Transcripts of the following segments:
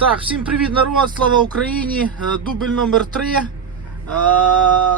Так, всім привіт, народ, слава Україні. Е, Дубль номер 3 Е,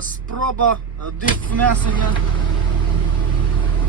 Спроба е, внесення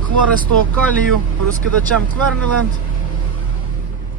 хлористого калію розкидачем Квернеленд.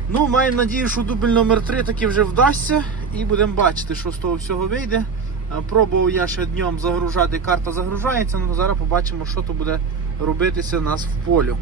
Ну, маємо надію, що дубль номер 3 таки вже вдасться і будемо бачити, що з того всього вийде. Пробував я ще днем загружати, карта загружається, ну зараз побачимо, що то буде робитися нас в полю.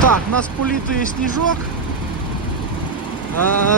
Так, у нас політує сніжок.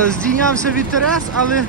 Здійнявся вітерес, але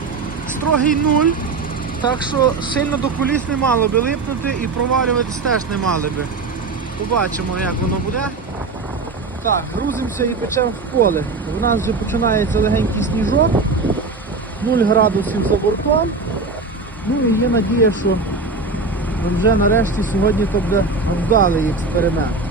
строгий нуль. Так що сильно до коліс не мало би липнути і провалюватись теж не мали би. Побачимо, як воно буде. Так, грузимося і печемо в поле. У нас вже починається легенький сніжок, 0 градусів за бортом. Ну і є надія, що вже нарешті сьогодні то буде вдалий експеримент.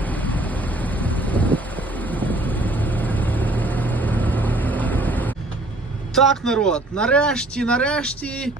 Так, народ, нарешті, нарешті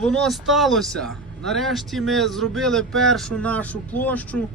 воно сталося. Нарешті ми зробили першу нашу площу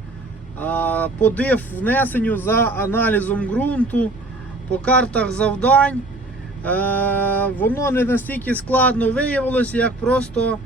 а, по диф внесенню за аналізом ґрунту по картах завдань. Е, воно не настільки складно виявилося, як просто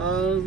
е,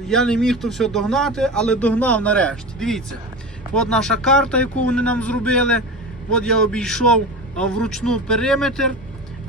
я не міг то все догнати, але догнав нарешті. Дивіться, от наша карта, яку вони нам зробили. От я обійшов вручну периметр.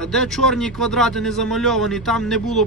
Де чорні квадрати не замальовані, там не було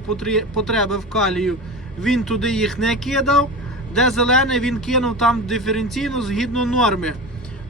потреби в калію, він туди їх не кидав. Де зелене, він кинув там диференційно згідно норми.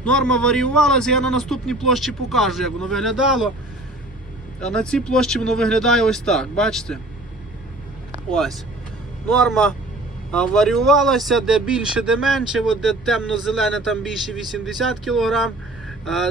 Норма варіювалася, я на наступній площі покажу, як воно виглядало. А на цій площі воно виглядає ось так, бачите? Ось. Норма варіювалася, де більше, де менше, от де темно-зелене, там більше 80 кг,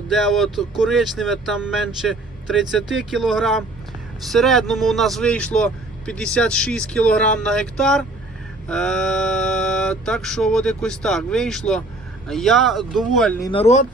де от коричневе, там менше 30 кг. В середньому у нас вийшло 56 кг на гектар. Е, так що от якось так вийшло. Я довольний народ,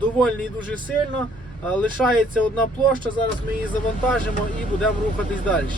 довольний дуже сильно. Е, Лишається одна площа, зараз ми її завантажимо і будемо рухатись далі.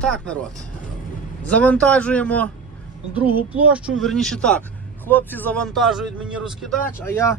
Так, народ. Завантажуємо другу площу, верніше так. Хлопці завантажують мені розкидач, а я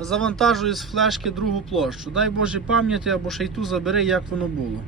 завантажую з флешки другу площу. Дай Боже пам'яті або ще й ту забери, як воно було.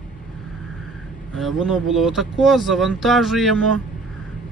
Е, Воно було отако, завантажуємо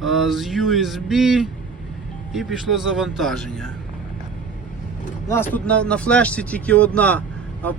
е, з USB і пішло завантаження. У нас тут на, на флешці тільки одна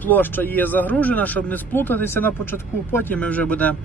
площа є загружена, щоб не сплутатися на початку. Потім ми вже будемо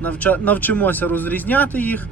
навча, навчимося розрізняти їх.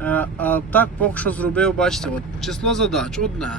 Е, А так поки що зробив, бачите, от, число задач одне.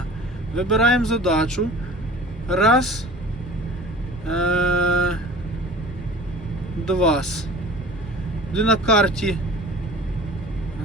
Вибираємо задачу. Раз. Е, два. Де на карті.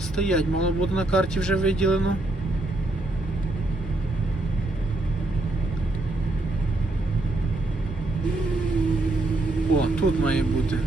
Стоять, мало бути на карті вже виділено. О, тут має бути.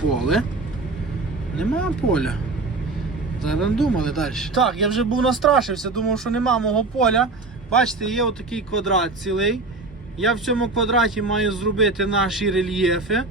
Поле. Нема поля. Зараз думали далі. Так, я вже був настрашився, думав, що нема мого поля. Бачите, є отакий квадрат цілий. Я в цьому квадраті маю зробити наші рельєфи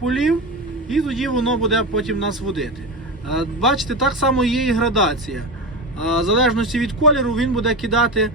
полів, і тоді воно буде потім нас водити. Е, Бачите, так само є і градація. Е, В залежності від кольору він буде кидати е,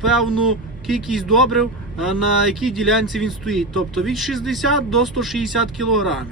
певну кількість добрив, на якій ділянці він стоїть. Тобто від 60 до 160 кг.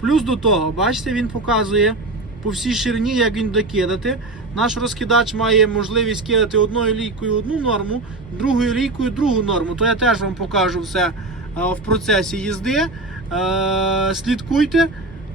Плюс до того, бачите, він показує по всій ширині, як він буде кидати. Наш розкидач має можливість кидати одною лійкою одну норму, другою лійкою другу норму. То я теж вам покажу все е, в процесі їзди. Е, Слідкуйте,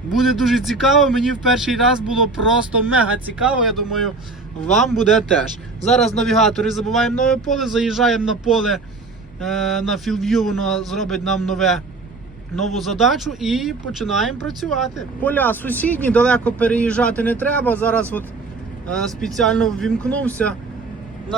буде дуже цікаво. Мені в перший раз було просто мега цікаво. Я думаю, вам буде теж. Зараз навігатори забуваємо нове поле, заїжджаємо на поле е, на FieldView, воно зробить нам нове нову задачу і починаємо працювати. Поля сусідні, далеко переїжджати не треба. Зараз от спеціально ввімкнувся.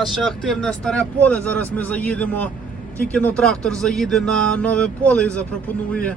Ще активне старе поле. Зараз ми заїдемо, тільки но трактор заїде на нове поле і запропонує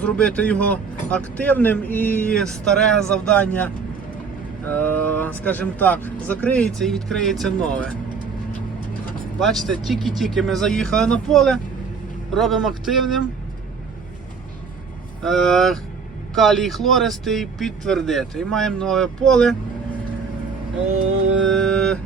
зробити його активним і старе завдання, е, скажімо так, закриється і відкриється нове. Бачите, тільки-тільки ми заїхали на поле, робимо активним. Е, калій хлористий підтвердити. І маємо нове поле. Е,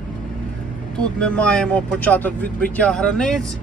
Тут ми маємо початок відбиття границь.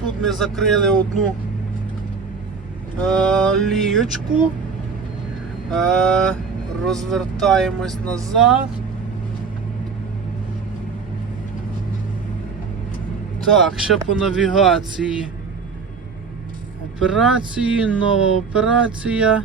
Тут ми закрили одну е, ліючку. Е, розвертаємось назад. Так, ще по навігації. Операції, нова операція.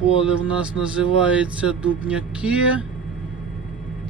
Поле в нас називається Дубняки.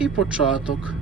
І початок.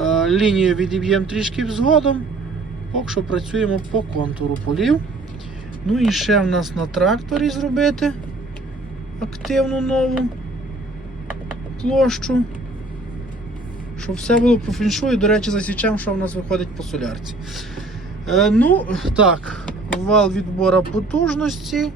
Е, Лінію відіб'ємо трішки згодом. Поки що працюємо по контуру полів. Ну і ще в нас на тракторі зробити активну нову площу. Щоб все було по фіншую. До речі, засічемо, що в нас виходить по солярці. Е, ну, так, вал відбора потужності.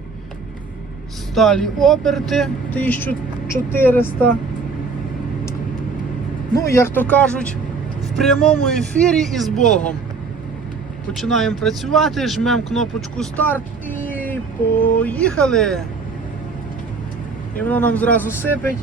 Сталі оберти 1400. Ну, як то кажуть, в прямому ефірі із Богом. Починаємо працювати, жмемо кнопочку старт і поїхали. І воно нам зразу сипить.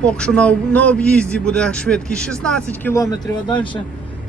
Поки що на, об'їзді буде швидкість 16 км, а далі,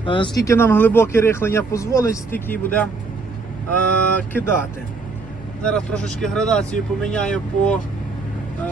е, скільки нам глибоке рихлення дозволить, стільки і будемо е, кидати. Зараз трошечки градацію поміняю по, е,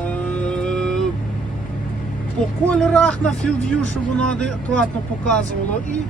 по кольорах на FieldView, щоб воно адекватно показувало і,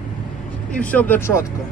і все буде чітко.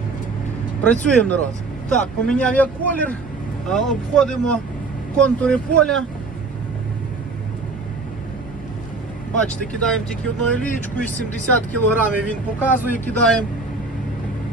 Працюємо народ. Так, поміняв я колір, е, обходимо контури поля. Бачите, кидаємо тільки одною лієчкою, 70 кг він показує, кидаємо.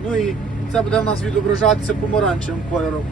Ну і це буде в нас відображатися помаранчевим кольором.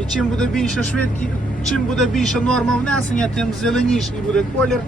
І чим буде більше швидкість, чим буде більша норма внесення, тим зеленіший буде колір.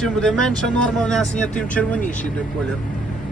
Чим буде менша норма внесення, тим червоніший буде колір.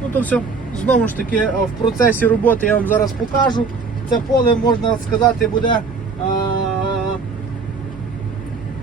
Ну то все знову ж таки в процесі роботи я вам зараз покажу. Це поле, можна сказати, буде а,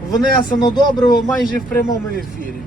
внесено добриво майже в прямому ефірі.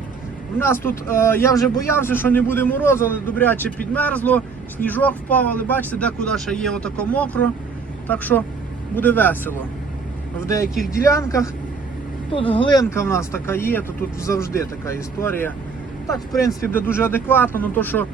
У нас тут, е, я вже боявся, що не буде морозу, але добряче підмерзло, сніжок впав, але бачите, декуди ще є отако мокро. Так що буде весело. В деяких ділянках. Тут глинка в нас така є, то тут завжди така історія. Так, в принципі, буде дуже адекватно, але то, що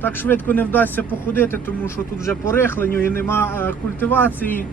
так швидко не вдасться походити, тому що тут вже по рихленню і нема е, культивації.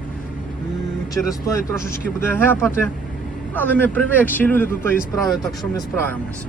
Через то трошечки буде гепати. Але ми привикші люди до тої справи, так що ми справимося.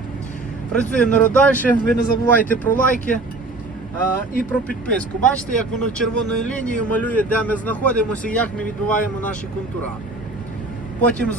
Працюємо народ далі. Ви не забувайте про лайки і про підписку. Бачите, як воно червоною лінією малює, де ми знаходимося і як ми відбиваємо наші контура. Потім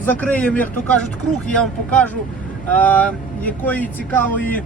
закриємо, як то кажуть, круг, і я вам покажу, а, якої цікавої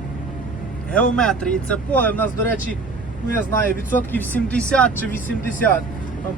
геометрії це поле. У нас, до речі, ну я знаю, відсотків 70 чи 80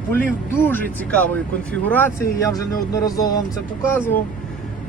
полів дуже цікавої конфігурації. Я вже неодноразово вам це показував.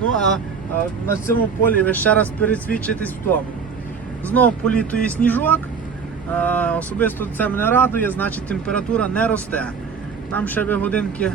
Ну а на цьому полі ви ще раз пересвідчитесь в тому. Знову політує сніжок. Особисто це мене радує, значить температура не росте. Нам ще би годинки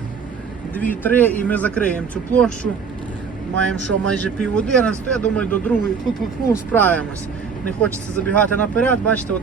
2-3 і ми закриємо цю площу. Маємо що майже пів 11, я думаю, до другої фу справимось. Не хочеться забігати наперед. Бачите, от,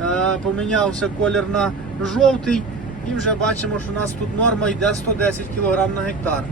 е, помінявся колір на жовтий. І вже бачимо, що у нас тут норма йде 110 кг на гектар.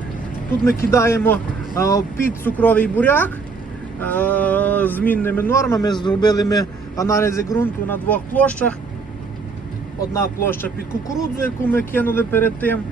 Тут ми кидаємо е, під цукровий буряк е, змінними нормами. Зробили ми аналізи ґрунту на двох площах. Одна площа під кукурудзу, яку ми кинули перед тим,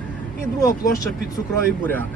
і друга площа під цукровий буряк,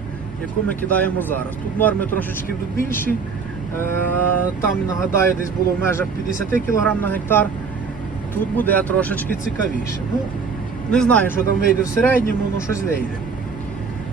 яку ми кидаємо зараз. Тут норми трошечки будуть більші. Е, Там, нагадаю, десь було в межах 50 кг на гектар. Тут буде трошечки цікавіше. Ну, не знаю, що там вийде в середньому, але щось вийде.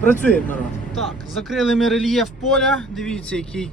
Працюємо народ. Так, закрили ми рельєф поля. Дивіться, який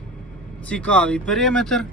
цікавий периметр.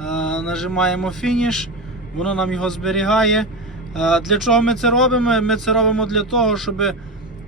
Е, нажимаємо фініш, воно нам його зберігає. Е, для чого ми це робимо? Ми це робимо для того, щоб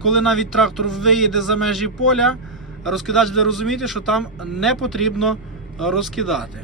коли навіть трактор виїде за межі поля, розкидач буде розуміти, що там не потрібно розкидати.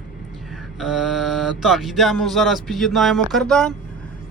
Е, так, йдемо зараз, під'єднаємо кардан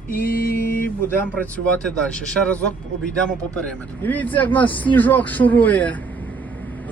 і будемо працювати далі. Ще разок обійдемо по периметру. Дивіться, як в нас сніжок шурує.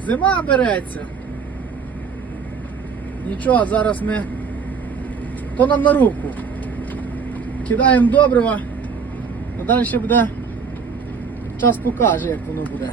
Зима береться. Нічого, зараз ми то нам на руку. Кидаємо добрива, а далі буде час покаже, як воно буде.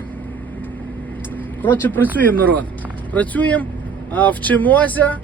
Коротше, працюємо народ. Працюємо, вчимося.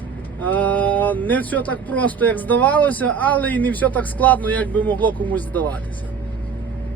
Не все так просто, як здавалося, але і не все так складно, як би могло комусь здаватися.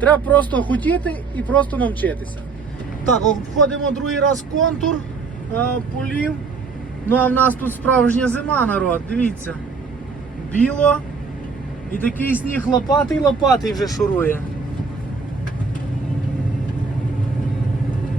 Треба просто хотіти і просто навчитися. Так, обходимо другий раз контур полів. Ну а в нас тут справжня зима, народ, дивіться. Біло. І такий сніг лопатий лопатий вже шурує.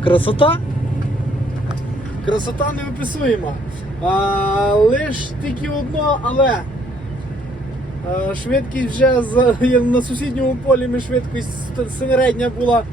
Красота? Красота неописуєма. А, лиш тільки одно, але а, швидкість вже за, на сусідньому полі ми швидкість середня була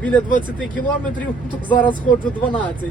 біля 20 кілометрів, то зараз ходжу 12.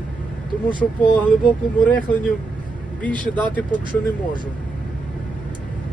Тому що по глибокому рихленню більше дати поки що не можу.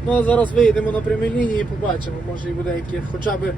Ну а зараз вийдемо на прямій лінії і побачимо, може і буде яких хоча б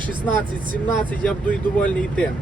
16-17, я буду і довольний йти.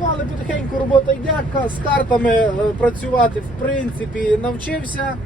Ну, але потихеньку робота йде, з картами е, працювати в принципі навчився.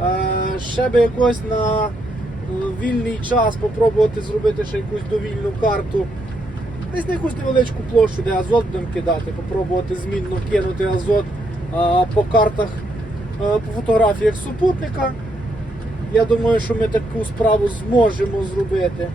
Е, Ще би якось на е, вільний час попробувати зробити ще якусь довільну карту. Десь на якусь невеличку площу, де азот будемо кидати, попробувати змінно кинути азот по картах, по фотографіях супутника. Я думаю, що ми таку справу зможемо зробити.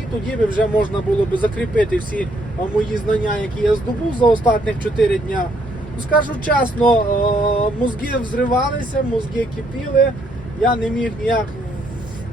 І тоді би вже можна було би закріпити всі мої знання, які я здобув за останніх 4 дня. Ну, Скажу чесно, мозги взривалися, мозги кипіли. Я не міг ніяк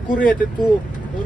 вкурити ту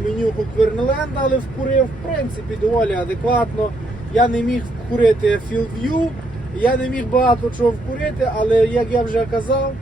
менюху Квернеленда, але вкурив в принципі доволі адекватно. Я не міг вкурити FieldView, я не міг багато чого вкурити, але як я вже казав,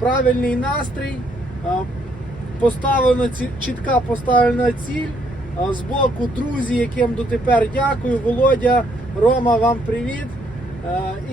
правильний настрій, поставлена чітка поставлена ціль. З боку друзі, яким дотепер дякую, Володя, Рома, вам привіт.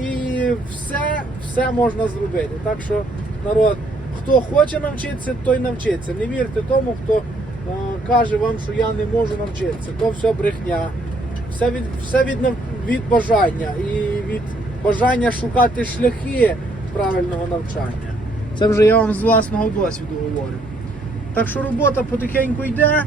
І все, все можна зробити. Так що, народ, хто хоче навчитися, той навчиться. Не вірте тому, хто каже вам, що я не можу навчитися. То все брехня. Все від, все від, від бажання і від бажання шукати шляхи правильного навчання. Це вже я вам з власного досвіду говорю. Так що робота потихеньку йде.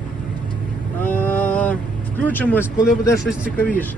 Е, Включимось, коли буде щось цікавіше.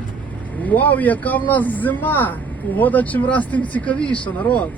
Вау, яка в нас зима! Погода чим раз тим цікавіша, народ.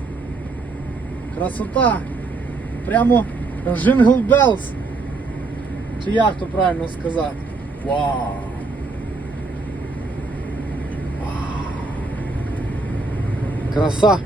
Красота. Прямо Jingle Bells. Чи як то правильно сказати? Вау. Краса!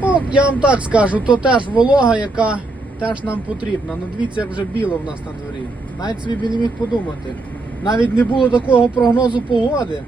От я вам так скажу, то теж волога, яка теж нам потрібна. Ну дивіться, як вже біло в нас на дворі. Навіть собі не міг подумати. Навіть не було такого прогнозу погоди.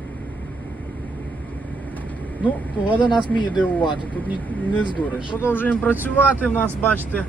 Ну, погода нас вміє дивувати, тут ні, не здуриш. Продовжуємо працювати, в нас, бачите,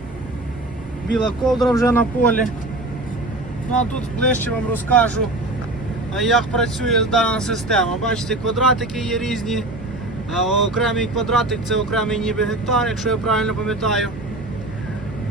біла ковдра вже на полі. Ну а тут ближче вам розкажу, як працює дана система. Бачите, квадратики є різні. А окремий квадратик це окремий ніби гектар, якщо я правильно пам'ятаю.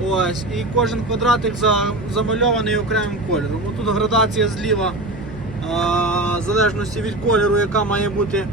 Ось, і кожен квадратик за, замальований окремим кольором. Тут градація зліва, в залежності від кольору, яка має бути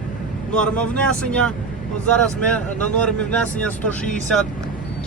норма внесення. От зараз ми на нормі внесення 160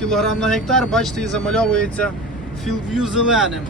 кг на гектар, бачите, і замальовується FieldView зеленим.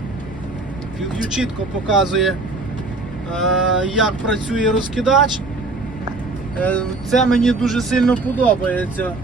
FieldView чітко показує, е, як працює розкидач. Е, Це мені дуже сильно подобається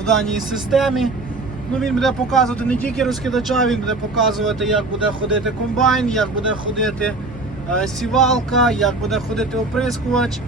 в даній системі. Ну, Він буде показувати не тільки розкидача, він буде показувати, як буде ходити комбайн, як буде ходити е, сівалка, як буде ходити оприскувач.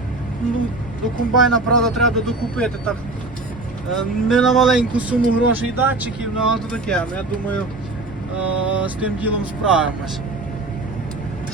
Ну, До комбайна, правда, треба докупити так. е, Не на маленьку суму грошей датчиків, ну, але то таке. Я думаю, з тим ділом справимось.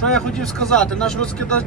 Що я хотів сказати, наш розкидач,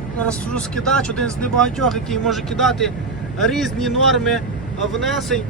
розкидач один з небагатьох, який може кидати різні норми внесень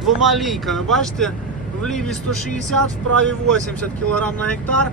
двома лійками. Бачите, в лівій 160, в правій 80 кг на гектар.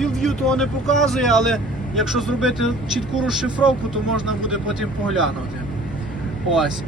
FieldView того не показує, але якщо зробити чітку розшифровку, то можна буде потім поглянути. Ось.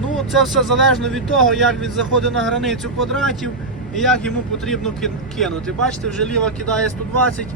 Ну, це все залежно від того, як він заходить на границю квадратів і як йому потрібно кинути. Бачите, вже ліва кидає 120,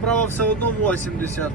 права все одно 80.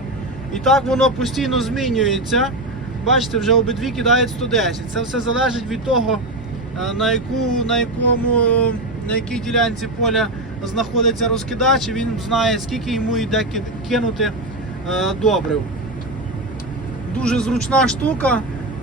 І так воно постійно змінюється. Бачите, вже обидві кидають 110. Це все залежить від того, е, на, яку, на, якому, на якій ділянці поля знаходиться розкидач, і він знає, скільки йому йде кинути е, добрив. Дуже зручна штука.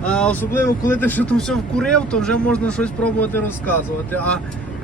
е, Особливо, коли ти вже все вкурив, то вже можна щось пробувати розказувати. А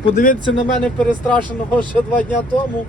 подивитися на мене перестрашеного ще два дня тому,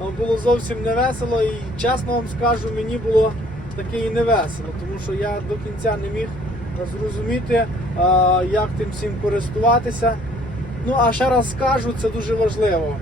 нам було зовсім не весело і чесно вам скажу, мені було таке і не весело, тому що я до кінця не міг зрозуміти, як тим всім користуватися. Ну а ще раз скажу, це дуже важливо.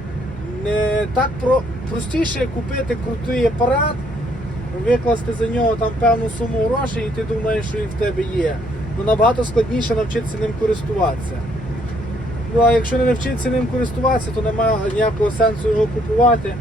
Не так про, простіше купити крутий апарат, викласти за нього там певну суму грошей, і ти думаєш, що він в тебе є. Ну набагато складніше навчитися ним користуватися. Ну а якщо не навчитися ним користуватися, то немає ніякого сенсу його купувати.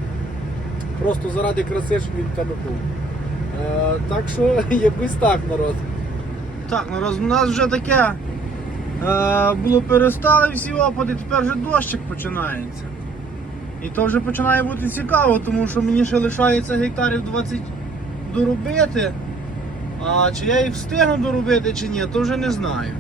Просто заради краси, щоб він в тебе був. Е, так що якось так, народ. Так, народ, у нас вже таке е, було перестали всі опади, тепер вже дощик починається. І то вже починає бути цікаво, тому що мені ще лишається гектарів 20 доробити. А чи я їх встигну доробити чи ні, то вже не знаю.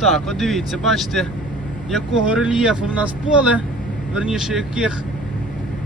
Так, от дивіться, бачите, якого рельєфу в нас поле, верніше, яких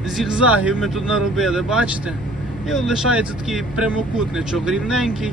зігзагів ми тут наробили, бачите? І от лишається такий прямокутничок рівненький.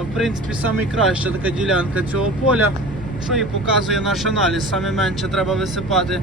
В принципі, найкраща така ділянка цього поля, що і показує наш аналіз. Саме менше треба висипати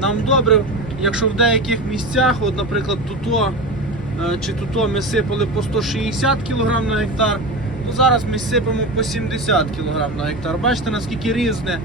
нам добре, якщо в деяких місцях, от, наприклад, туто е, чи туто ми сипали по 160 кг на гектар, то зараз ми сипемо по 70 кг на гектар. Бачите, наскільки різне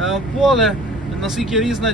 е, поле, наскільки різна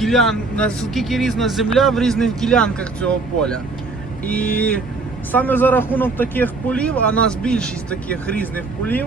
ділян... наскільки різна земля в різних ділянках цього поля. І саме за рахунок таких полів, а нас більшість таких різних полів,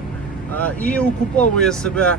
і окуповує себе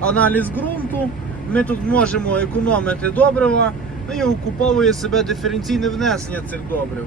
аналіз ґрунту. Ми тут можемо економити добрива, ну і окуповує себе диференційне внесення цих добрив.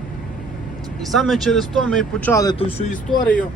І саме через то ми і почали ту всю історію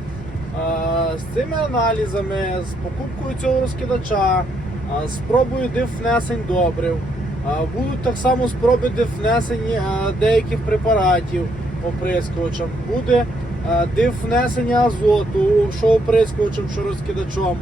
а, з цими аналізами, з покупкою цього розкидача, а, з спробою диф-внесень добрив. Будуть так само спроби диф-внесень деяких препаратів оприскувачам. Буде а, диф-внесення азоту, що оприскувачем, що розкидачом.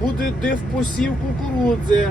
Буде диф-посів кукурудзи.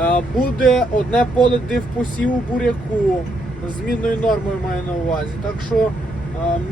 Е, Буде одне поле див-посіву буряку. Змінною нормою маю на увазі. Так що е,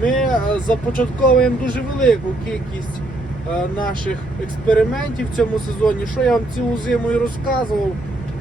ми е, започатковуємо дуже велику кількість е, наших експериментів в цьому сезоні. Що я вам цілу зиму і розказував,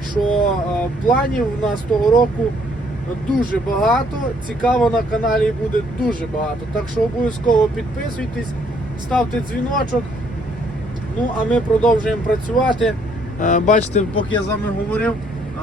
що е, планів у нас того року дуже багато. Цікаво на каналі буде дуже багато. Так що обов'язково підписуйтесь, ставте дзвіночок. Ну, а ми продовжуємо працювати. Е, Бачите, поки я з вами говорив,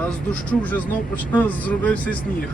з дощу вже знов почав зробився сніг.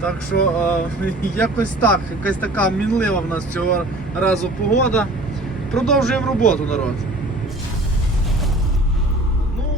Так що е, якось так, якась така мінлива в нас цього разу погода. Продовжуємо роботу, народ.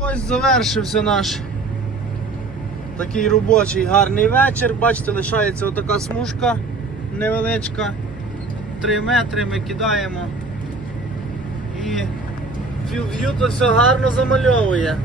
Ось завершився наш такий робочий гарний вечір. Бачите, лишається отака смужка невеличка. 3 метри ми кидаємо. І FieldView то все гарно замальовує.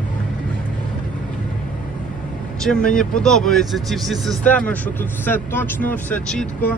Чим мені подобаються ці всі системи, що тут все точно, все чітко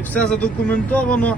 і все задокументовано.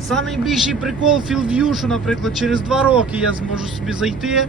Самий більший прикол FieldView, що, наприклад, через 2 роки я зможу собі зайти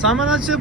саме на це,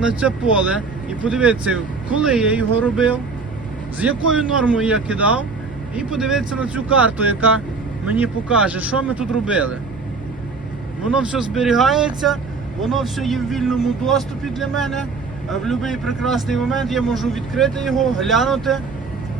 на це поле і подивитися, коли я його робив, з якою нормою я кидав, і подивитися на цю карту, яка мені покаже, що ми тут робили. Воно все зберігається, воно все є в вільному доступі для мене. В будь-який прекрасний момент я можу відкрити його, глянути.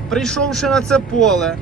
Прийшовши на це поле,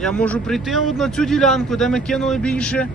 я можу прийти от на цю ділянку, де ми кинули більше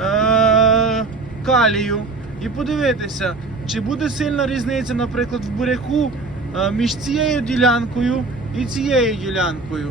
е- калію, і подивитися, чи буде сильна різниця, наприклад, в буряку е, між цією ділянкою і цією ділянкою.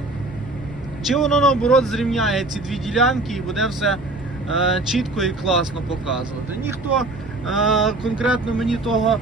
Чи воно наоборот зрівняє ці дві ділянки і буде все е, чітко і класно показувати. Ніхто е, конкретно мені того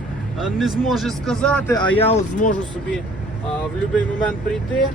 не зможе сказати, а я от зможу собі в будь-який момент прийти,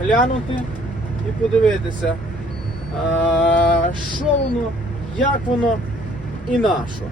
глянути і подивитися, що воно, як воно і на що.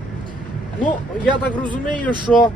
Ну, я так розумію, що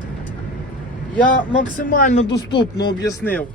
я максимально доступно об'яснив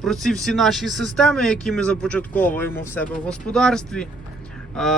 про ці всі наші системи, які ми започатковуємо в себе в господарстві.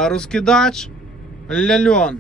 Розкидач, ляльон.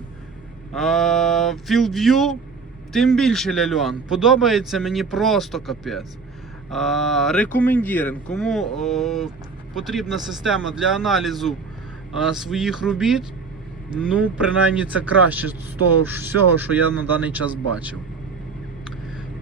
А, FieldView, тим більше ляльон. Подобається мені просто капець. А, Рекомендірен. Кому потрібна система для аналізу своїх робіт, ну, принаймні, це краще з того всього, що я на даний час бачив.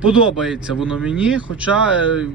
Подобається воно мені, хоча е,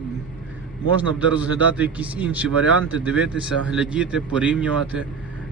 можна буде розглядати якісь інші варіанти, дивитися, глядіти, порівнювати.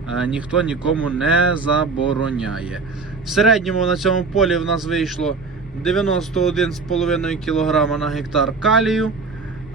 Е, Ніхто нікому не забороняє. В середньому на цьому полі в нас вийшло 91,5 кг на гектар калію.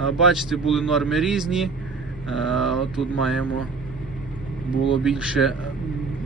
Е, Бачите, були норми різні. Тут маємо було більше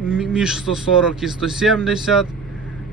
між 140 і 170.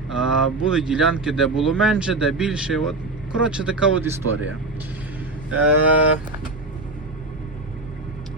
А були ділянки, де було менше, де більше. От, коротше, така от історія. Е,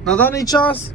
на даний час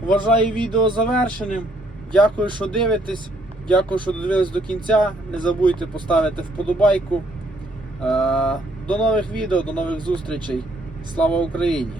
вважаю відео завершеним. Дякую, що дивитесь. Дякую, що додивились до кінця. Не забудьте поставити вподобайку. Е, до нових відео, до нових зустрічей. Слава Україні!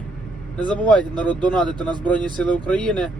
Не забувайте народ донатити на Збройні Сили України.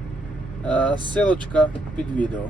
Е, Силочка під відео.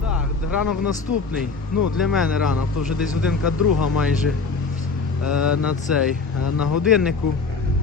Так, ранок наступний. Ну, для мене ранок, то вже десь годинка друга майже е, на цей е, на годиннику.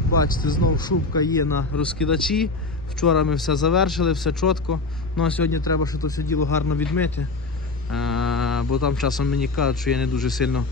Бачите, знову шубка є на розкидачі. Вчора ми все завершили, все чітко. Ну а сьогодні треба ще то все діло гарно відмити. Е, бо там часом мені кажуть, що я не дуже сильно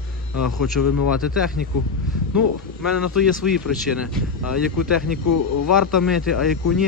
хочу вимивати техніку. Ну, в мене на то є свої причини. Яку техніку варто мити, а яку ні,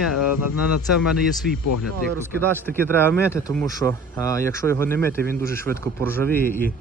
на, це в мене є свій погляд. Але розкидач таки треба мити, тому що якщо його не мити, він дуже швидко поржавіє і,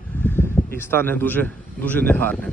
і стане дуже, дуже негарним.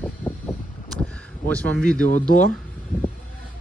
Ось вам відео до,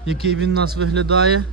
який він у нас виглядає.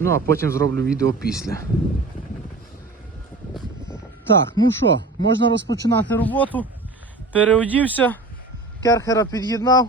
Ну, а потім зроблю відео після. Так, ну що, можна розпочинати роботу. Переодівся, керхера під'єднав,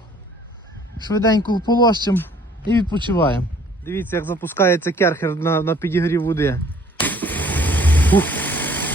швиденько полощем і відпочиваємо. Дивіться, як запускається керхер на, на підігрів води. Ух,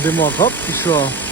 димок, оп, пішов.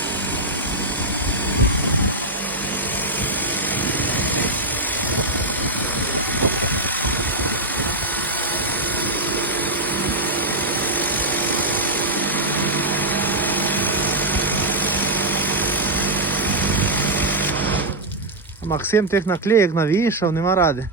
Максим тих наклеїк навішав, нема ради.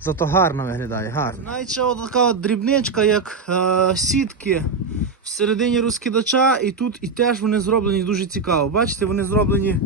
Зато гарно виглядає, гарно. Ще от така от дрібничка, як е, сітки всередині розкидача, і тут і теж вони зроблені дуже цікаво. Бачите, вони зроблені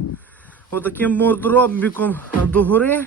отаким мордоробіком догори.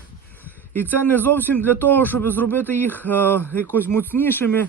І це не зовсім для того, щоб зробити їх е, якось моцнішими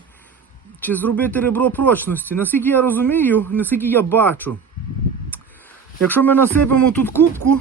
чи зробити ребро прочності. Наскільки я розумію, наскільки я бачу. Якщо ми насипемо тут кубку,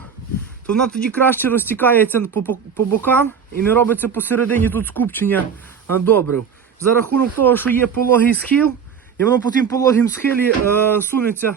то вона тоді краще розтікається по, по, по бокам і не робиться посередині тут скупчення добрив. За рахунок того, що є пологий схил, і воно по тим пологим схилі е, сунеться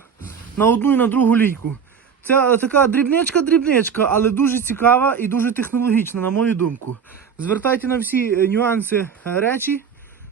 на одну і на другу лійку. Це така дрібничка-дрібничка, але дуже цікава і дуже технологічна, на мою думку. Звертайте на всі е, нюанси е, речі,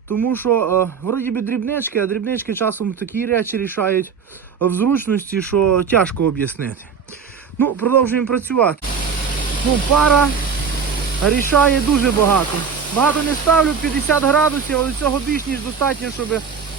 тому що е, вроді би дрібнички, а дрібнички часом такі речі рішають в зручності, що тяжко об'яснити. Ну, продовжуємо працювати. Ну, пара рішає дуже багато. Багато не ставлю 50 градусів, але цього більш ніж достатньо, щоб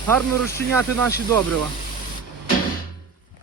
гарно розчиняти наші добрива.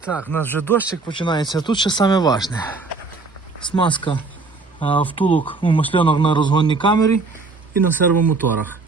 Так, у нас вже дощик починається, тут ще саме важне. Смазка втулок ну, масльонок на розгонній камері і на сервомоторах.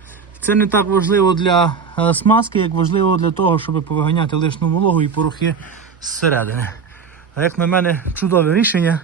Це не так важливо для е, смазки, як важливо для того, щоб повиганяти лишню вологу і порохи зсередини. А як на мене, чудове рішення.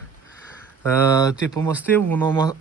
Е, ти помастив, воно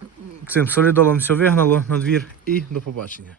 цим солідолом все вигнало на двір і до побачення.